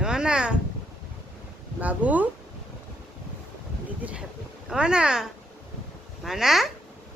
মানা বাবু দিদির হ্যাপি মানা মানা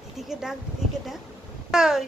দিদিকে ডাক দিদিকে ডাক ওই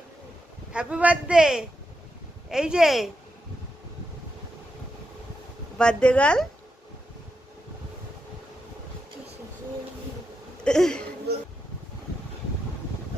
হ্যাপি বার্থডে এই যে বার্থডে গার্ল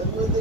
Everybody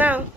good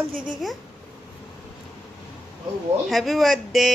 বল দিদিকে। হ্যাপি বার্থডে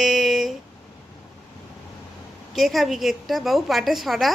কে খাবি কেকটা? বাবু পাটা সরা।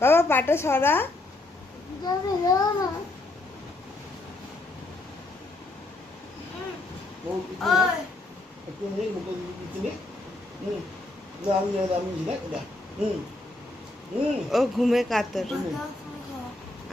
বাবা পাটা সরা। ও ঘুমে কাতর।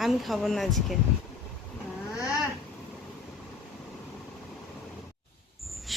আমি খাব না আজকে।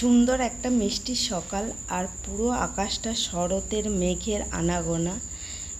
সুন্দর একটা মিষ্টি সকাল আর পুরো আকাশটা শরতের মেঘের আনাগোনা।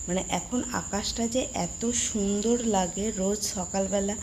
মানে এখন আকাশটা যে এত সুন্দর লাগে, রোজ সকালবেলা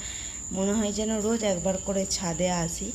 মনে হয় যেন রোজ একবার করে ছাদে আসি।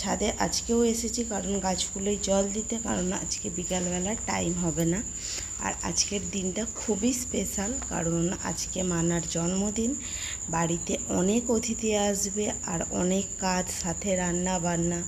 ছাদে আজকেও এসেছি কারণ গাছগুলোয় জল দিতে, কারণ আজকে বিকালবেলা টাইম হবে না। আর আজকের দিনটা খুবই স্পেশাল, কারণ আজকে মানার জন্মদিন। বাড়িতে অনেক অতিথি আসবে আর অনেক কাজ, সাথে রান্না বান্না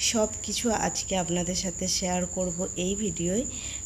সব কিছু আজকে আপনাদের সাথে শেয়ার করব এই ভিডিওয়।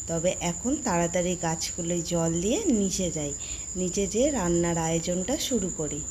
তবে এখন তাড়াতাড়ি গাছগুলোয় জল দিয়ে নিচে যাই। নিচে যেয়ে রান্নার আয়োজনটা শুরু করি।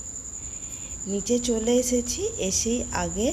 নিচে চলে এসেছি, এসেই আগে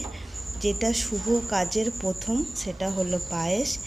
যেটা শুভ কাজের প্রথম সেটা হলো পায়েস।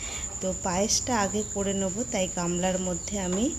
তো পায়েসটা আগে করে নেব, তাই গামলার মধ্যে আমি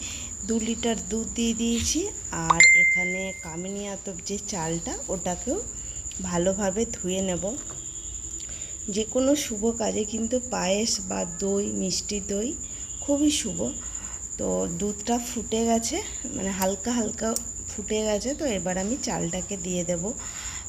দু লিটার দুধ দিয়ে দিয়েছি। আর এখানে কামিনী আতপ যে চালটা, ওটাকেও ভালোভাবে ধুয়ে নেব। যে কোনো শুভ কাজে কিন্তু পায়েস বা দই, মিষ্টি দই খুবই শুভ। তো দুধটা ফুটে গেছে মানে হালকা হালকা ফুটে গেছে, তো এবার আমি চালটাকে দিয়ে দেব।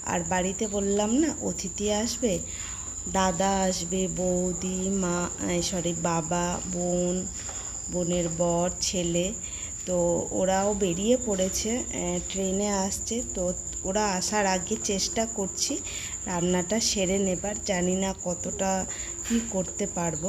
আর বাড়িতে বললাম না, অতিথি আসবে, দাদা আসবে, বৌদি, মা সরি বাবা, বোন, বোনের বর, ছেলে। তো ওরাও বেরিয়ে পড়েছে ট্রেনে আসছে। তো ওরা আসার আগে চেষ্টা করছি রান্নাটা সেরে নেবার, জানি না কতটা কি করতে পারব।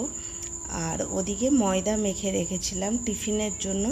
আর ওদিকে ময়দা মেখে রেখেছিলাম টিফিনের জন্য।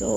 তো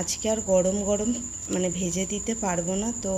আজকে আর গরম গরম মানে ভেজে দিতে পারব না। তো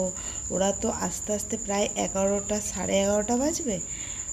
ওরা তো আস্তে আস্তে প্রায় এগারোটা, সাড়ে এগারোটা বাজবে।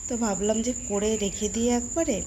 তো ভাবলাম যে করে রেখে দিয়ে একবারে।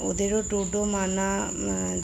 ওদেরও ডোডো মানা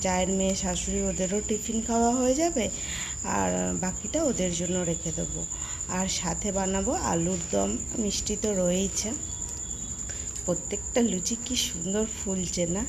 জায়ের মেয়ে, শাশুড়ি, ওদেরও টিফিন খাওয়া হয়ে যাবে। আর বাকিটা ওদের জন্য রেখে দেবো। আর সাথে বানাবো আলুর দম, মিষ্টি তো রয়েইছে। প্রত্যেকটা লুচি কি সুন্দর ফুলছে না?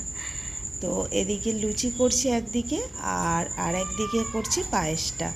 তো এদিকে লুচি করছি একদিকে, আর আর একদিকে করছি পায়েসটা।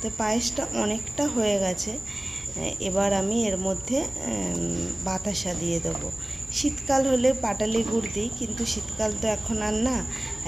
তো পায়েসটা অনেকটা হয়ে গেছে। এবার আমি এর মধ্যে বাতাসা দিয়ে দেবো। শীতকাল হলে পাটালি গুড় দিই, কিন্তু শীতকাল তো এখন আর না।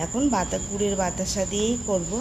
এখন বাতা, গুড়ের বাতাসা দিয়েই করব।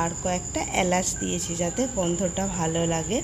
আর কয়েকটা এলাচ দিয়েছি যাতে গন্ধটা ভালো লাগে।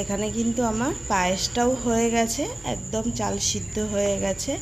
এখানে কিন্তু আমার পায়েসটাও হয়ে গেছে, একদম চাল সিদ্ধ হয়ে গেছে।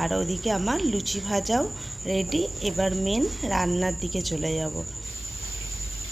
আর ওদিকে আমার লুচি ভাজাও রেডি। এবার মেন রান্নার দিকে চলে যাব।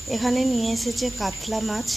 এখানে নিয়ে এসেছে কাতলা মাছ।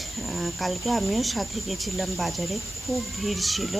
কালকে আমিও সাথে গেছিলাম বাজারে। খুব ভিড় ছিল।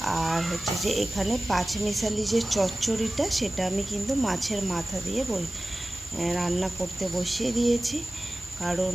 আর হচ্ছে যে এখানে পাঁচ মিশালি যে চচ্চড়িটা, সেটা আমি কিন্তু মাছের মাথা দিয়ে বই রান্না করতে বসিয়ে দিয়েছি। কারণ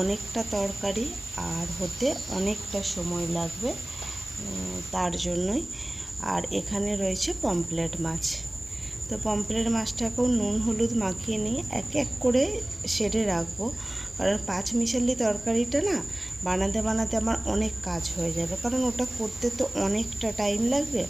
অনেকটা তরকারি আর হতে অনেকটা সময় লাগবে তার জন্যই। আর এখানে রয়েছে পমপ্লেট মাছ। তো পমপ্লেট মাছটাকেও নুন, হলুদ মাখিয়ে নিয়ে এক এক করে সেরে রাখব। কারণ পাঁচ মিশালি তরকারিটা না, বানাতে বানাতে আমার অনেক কাজ হয়ে যাবে। কারণ ওটা করতে তো অনেকটা টাইম লাগবে।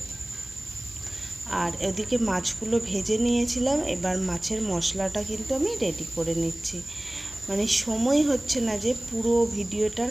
আর এদিকে মাছগুলো ভেজে নিয়েছিলাম, এবার মাছের মশলাটা কিন্তু আমি রেডি করে নিচ্ছি। মানে সময় হচ্ছে না যে পুরো ভিডিওটার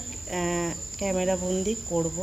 ক্যামেরা বন্দি করব।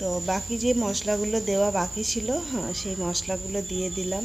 তো বাকি যে মশলাগুলো দেওয়া বাকি ছিল হ্যাঁ সেই মশলাগুলো দিয়ে দিলাম।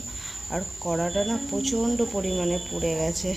আর কড়াটা না প্রচণ্ড পরিমাণে পুড়ে গেছে।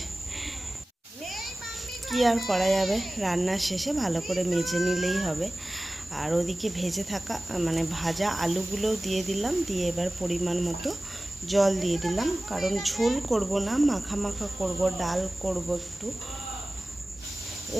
কি আর করা যাবে? রান্নার শেষে ভালো করে মেজে নিলেই হবে। আর ওদিকে ভেজে থাকা মানে ভাজা আলুগুলোও দিয়ে দিলাম, দিয়ে এবার পরিমাণ মতো জল দিয়ে দিলাম। কারণ ঝোল করব না, মাখা মাখা করব, ডাল করব একটু।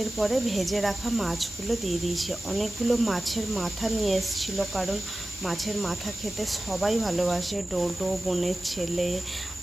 এরপরে ভেজে রাখা মাছগুলো দিয়ে দিয়েছি। অনেকগুলো মাছের মাথা নিয়ে এসেছিল, কারণ মাছের মাথা খেতে সবাই ভালোবাসে, ডোডো, বোনের ছেলে,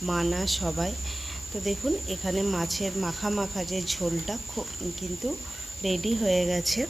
মানা, সবাই। তো দেখুন, এখানে মাছের মাখা মাখা যে ঝোলটা কিন্তু রেডি হয়ে গেছে।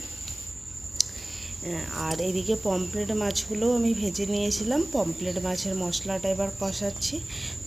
আর এদিকে পমপ্লেট মাছগুলোও আমি ভেজে নিয়েছিলাম। পমপ্লেট মাছের মশলাটা এবার কষাচ্ছি।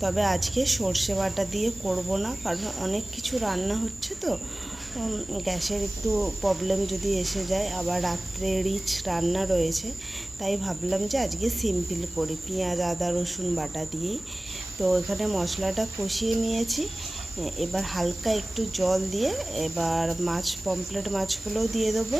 তবে আজকে সর্ষে বাটা দিয়ে করব না, কারণ অনেক কিছু রান্না হচ্ছে তো। গ্যাসের একটু প্রবলেম যদি এসে যায়, আবার রাত্রে রিচ রান্না রয়েছে, তাই ভাবলাম যে আজকে সিম্পল করি। পেঁয়াজ, আদা, রসুন, বাটা দিয়েই। তো এখানে মশলাটা কষিয়ে নিয়েছি। এবার হালকা একটু জল দিয়ে এবার মাছ পমপ্লেট মাছগুলোও দিয়ে দেবো।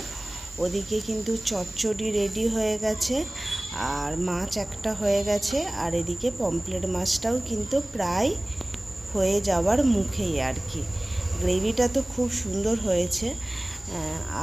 ওদিকে কিন্তু চচ্চড়ি রেডি হয়ে গেছে, আর মাছ একটা হয়ে গেছে, আর এদিকে পমপ্লেট মাছটাও কিন্তু প্রায় হয়ে যাওয়ার মুখেই আর কি। গ্রেভিটা তো খুব সুন্দর হয়েছে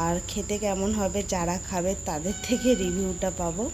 আর খেতে কেমন হবে যারা খাবে তাদের থেকে রিভিউটা পাবো।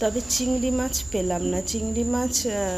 তবে চিংড়ি মাছ পেলাম না। চিংড়ি মাছ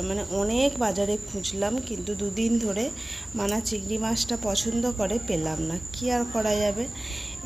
মানে অনেক বাজারে খুঁজলাম, কিন্তু দুদিন ধরে মানা চিংড়ি মাছটা পছন্দ করে পেলাম না। কি আর করা যাবে?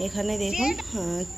এখানে দেখুন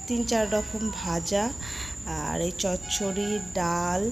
তিন চার রকম ভাজা, আর এই চচ্চড়ি, ডাল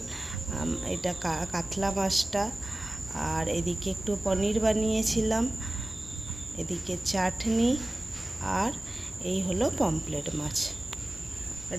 এটা কাতলা মাছটা, আর এদিকে একটু পনির বানিয়েছিলাম। এদিকে চাটনি আর এই হলো পমপ্লেট মাছ।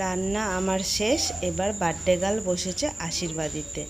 রান্না আমার শেষ, এবার বার্থডে গার্ল বসেছে আশীর্বাদিতে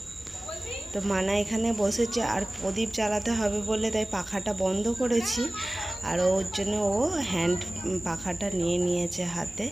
তো মানা এখানে বসেছে, আর প্রদীপ জ্বালাতে হবে বলে তাই পাখাটা বন্ধ করেছি। আর ওর জন্য ও হ্যান্ড পাখাটা নিয়ে নিয়েছে হাতে।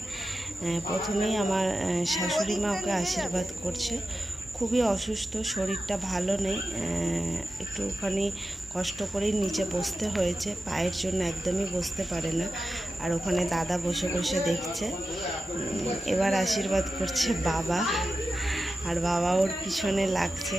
প্রথমেই আমার শাশুড়ি মা ওকে আশীর্বাদ করছে। খুবই অসুস্থ, শরীরটা ভালো নেই একটুখানি কষ্ট করেই নিচে বসতে হয়েছে, পায়ের জন্য একদমই বসতে পারে না, আর ওখানে দাদা বসে বসে দেখছে এবার আশীর্বাদ করছে বাবা, আর বাবা ওর পিছনে লাগছে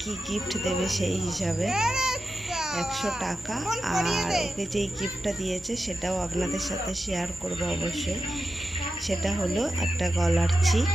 কি গিফট দেবে সেই হিসাবে, একশো টাকা, আর ওকে যেই গিফটটা দিয়েছে সেটাও আপনাদের সাথে শেয়ার করব অবশ্যই সেটা হলো একটা গলার চিক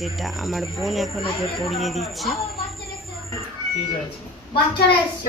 যেটা আমার বোন এখন ওকে পরিয়ে দিচ্ছে।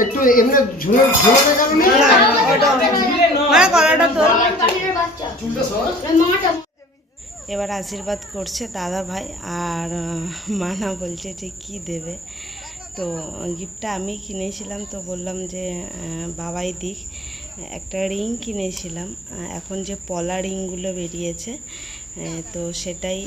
একটু এমনি ঝুলে ঝুলানোর কারণে গলাটা তোর। চুলটা সর এবার আশীর্বাদ করছে দাদা ভাই আর মানা বলছে যে কি দেবে। তো গিফটটা আমি কিনেছিলাম তো বললাম যে বাবাই দিক। একটা রিং কিনেছিলাম এখন যে পলা রিংগুলো বেরিয়েছে তো সেটাই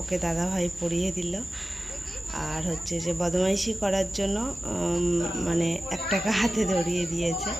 ওকে দাদা ভাই পরিয়ে দিল। আর হচ্ছে যে বদমাইশি করার জন্য মানে এক টাকা হাতে ধরিয়ে দিয়েছে।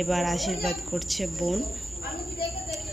এবার আশীর্বাদ করছে বোন।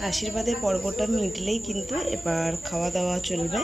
আশীর্বাদের পর্বটা মিটলেই কিন্তু এবার খাওয়া দাওয়া চলবে।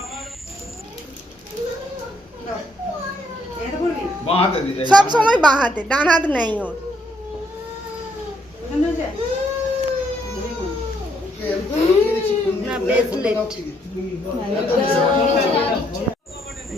সব সময় বাঁ হাতে ডান হাত নেই ওর।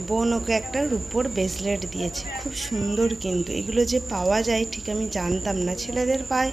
বোন ওকে একটা রূপোর ব্রেসলেট দিয়েছে। খুব সুন্দর কিন্তু। এগুলো যে পাওয়া যায় ঠিক আমি জানতাম না। ছেলেদের পায়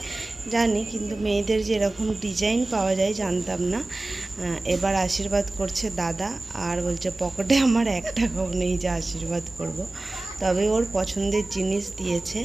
জানি কিন্তু মেয়েদের যে এরকম ডিজাইন পাওয়া যায় জানতাম না। এবার আশীর্বাদ করছে দাদা আর বলছে, পকেটে আমার এক টাকাও নেই যে আশীর্বাদ করব। তবে ওর পছন্দের জিনিস দিয়েছে।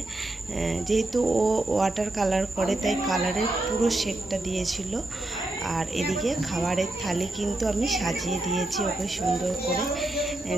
যেহেতু ও ওয়াটার কালার করে তাই কালারের পুরো শেকটা দিয়েছিল। আর এদিকে খাবারের থালি কিন্তু আমি সাজিয়ে দিয়েছি ওকে সুন্দর করে।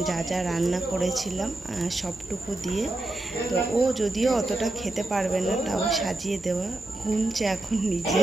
যা যা রান্না করেছিলাম সবটুকু দিয়ে। তো ও যদিও অতটা খেতে পারবে না তাও সাজিয়ে দেওয়া ঘুমছে এখন নিজে।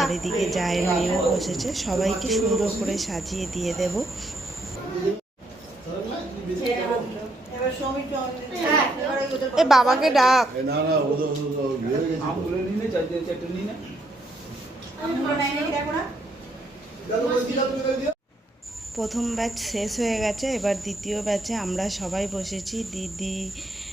আর এদিকে যায় মেয়েও বসেছে সবাইকে সুন্দর করে সাজিয়ে দিয়ে দেব। এ বাবাকে ডাক। না না ওদের হয়ে আম প্রথম ব্যাচ শেষ হয়ে গেছে এবার দ্বিতীয় ব্যাচে আমরা সবাই বসেছি দিদি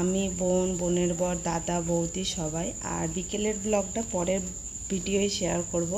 আমি বোন বোনের বর দাদা বৌদি সবাই। আর বিকেলের ব্লগটা পরের ভিডিওয় শেয়ার করব।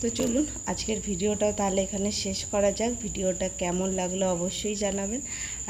তো চলুন আজকের ভিডিওটা তাহলে এখানে শেষ করা যাক। ভিডিওটা কেমন লাগল অবশ্যই জানাবেন।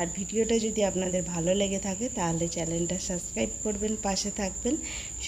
আর ভিডিওটা যদি আপনাদের ভালো লেগে থাকে, তাহলে চ্যানেলটা সাবস্ক্রাইব করবেন, পাশে থাকবেন।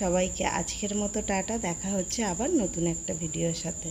সবাইকে আজকের মতো টাটা, দেখা হচ্ছে আবার নতুন একটা ভিডিওর সাথে।